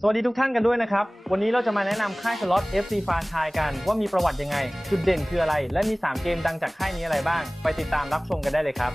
สวัสดีทุกท่านกันด้วยนะครับ วันนี้เราจะมาแนะนำค่ายสล็อต FC ฟาชายกัน ว่ามีประวัติยังไง จุดเด่นคืออะไร และมี 3 เกมดังจากค่ายนี้อะไรบ้าง ไปติดตามรับชมกันได้เลยครับ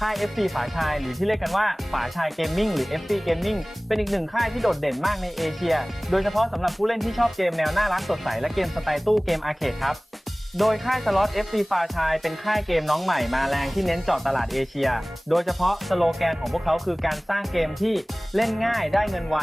ค่าย FC ฝาชาย หรือที่เรียกกันว่าฝาชายเกมมิ่งหรือ FC Gaming เป็นอีกหนึ่งค่ายที่โดดเด่นมากในเอเชีย โดยเฉพาะสำหรับผู้เล่นที่ชอบเกมแนวน่ารักสดใสและเกมสไตล์ตู้เกมอาร์เคดครับโดยค่ายสล็อต FC ฟาชายเป็นค่ายเกมน้องใหม่มาแรงที่เน้นเจาะตลาดเอเชีย โดยเฉพาะสโลแกนของพวกเขาคือการสร้างเกมที่เล่นง่ายได้เงินไว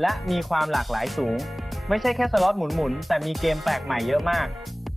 และมีความหลากหลายสูง ไม่ใช่แค่สล็อตหมุนๆ แต่มีเกมแปลกใหม่เยอะมาก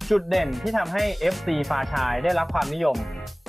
จุดเด่นที่ทำให้ FC ฟาชายได้รับความนิยม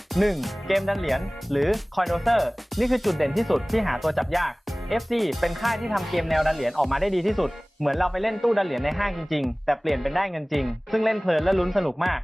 1. เกมดันเหรียญหรือ Coin d o s e r นี่คือจุดเด่นที่สุดที่หาตัวจับยาก FC เป็นค่ายที่ทำเกมแนวดันเหรียญออกมาได้ดีที่สุด เหมือนเราไปเล่นตู้ดันเหรียญในห้างจริงๆ แต่เปลี่ยนเป็นได้เงินจริง ซึ่งเล่นเพลินและลุ้นสนุกมาก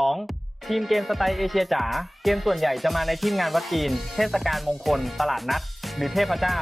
2. ทีมเกมสไตล์เอเชียจ๋า เกมส่วนใหญ่จะมาในทีมงานวัดจีน เทศกาลมงคล ตลาดนัด หรือเทพเจ้า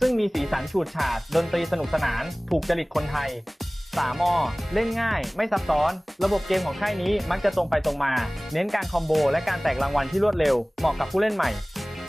ซึ่งมีสีสันฉูดฉาด ดนตรีสนุกสนาน ถูกจริตคนไทย3มอเล่นง่าย ไม่ซับซ้อน ระบบเกมของค่ายนี้มักจะตรงไปตรงมา เน้นการคอมโบและการแตกรางวัลที่รวดเร็ว เหมาะกับผู้เล่นใหม่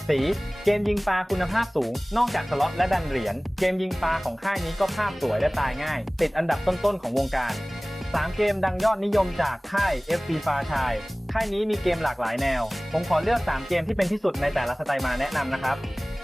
สี เกมยิงปลาคุณภาพสูง นอกจากสล็อตและดันเหรียญ เกมยิงปลาของค่ายนี้ก็ภาพสวยและตายง่าย ติดอันดับต้นๆของวงการ 3 เกมดังยอดนิยมจากค่าย FC ฟาชาย ค่ายนี้มีเกมหลากหลายแนว ผมขอเลือก 3 เกมที่เป็นที่สุดในแต่ละสไตล์มาแนะนำนะครับ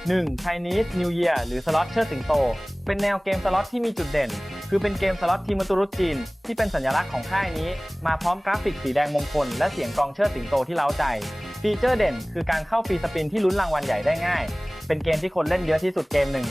1. Chinese New Year หรือสล็อตเชิดสิงโต เป็นแนวเกมสล็อตที่มีจุดเด่น คือเป็นเกมสล็อตทีมตุรุษจีน ที่เป็นสัญลักษณ์ของค่ายนี้ มาพร้อมกราฟิกสีแดงมงคล และเสียงกองเชิดสิงโตที่เล้าใจ ฟีเจอร์เด่น คือการเข้าฟรีสปินที่ลุ้นรางวัลใหญ่ได้ง่าย เป็นเกมที่คนเล่นเยอะที่สุดเกมหนึ่ง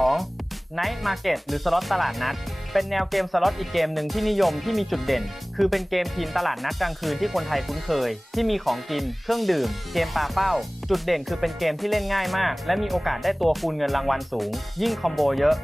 2. Night Market หรือสล็อตตลาดนัด เป็นแนวเกมสล็อตอีกเกมหนึ่งที่นิยมที่มีจุดเด่น คือเป็นเกมทีมตลาดนัดกลางคืนที่คนไทยคุ้นเคย ที่มีของกิน เครื่องดื่ม เกมปลาเป้า จุดเด่นคือเป็นเกมที่เล่นง่ายมาก และมีโอกาสได้ตัวคูณเงินรางวัลสูง ยิ่งคอมโบเยอะ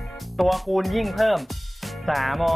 ตัวคูณยิ่งเพิ่มสามอ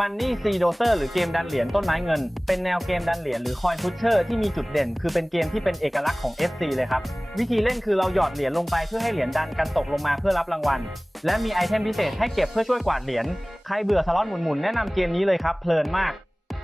มันนี่ซีโดเซอร์หรือเกมดันเหรียญต้นไม้เงิน เป็นแนวเกมดันเหรียญหรือคอยพุชเชอร์ที่มีจุดเด่น คือเป็นเกมที่เป็นเอกลักษณ์ของ FC เลยครับ วิธีเล่นคือเราหยอดเหรียญลงไปเพื่อให้เหรียญดันกันตกลงมาเพื่อรับรางวัล และมีไอเทมพิเศษให้เก็บเพื่อช่วยกวาดเหรียญใครเบื่อสล็อตหมุนๆแนะนำเกมนี้เลยครับเพลินมาก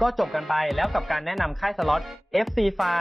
ก็จบกันไปแล้วกับการแนะนำค่ายสล็อต FC ฟา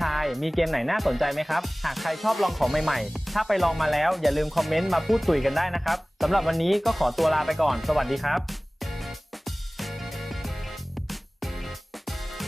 ชาย มีเกมไหนน่าสนใจไหมครับ หากใครชอบลองของใหม่ๆ ถ้าไปลองมาแล้วอย่าลืมคอมเมนต์มาพูดคุยกันได้นะครับสำหรับวันนี้ก็ขอตัวลาไปก่อน สวัสดีครับ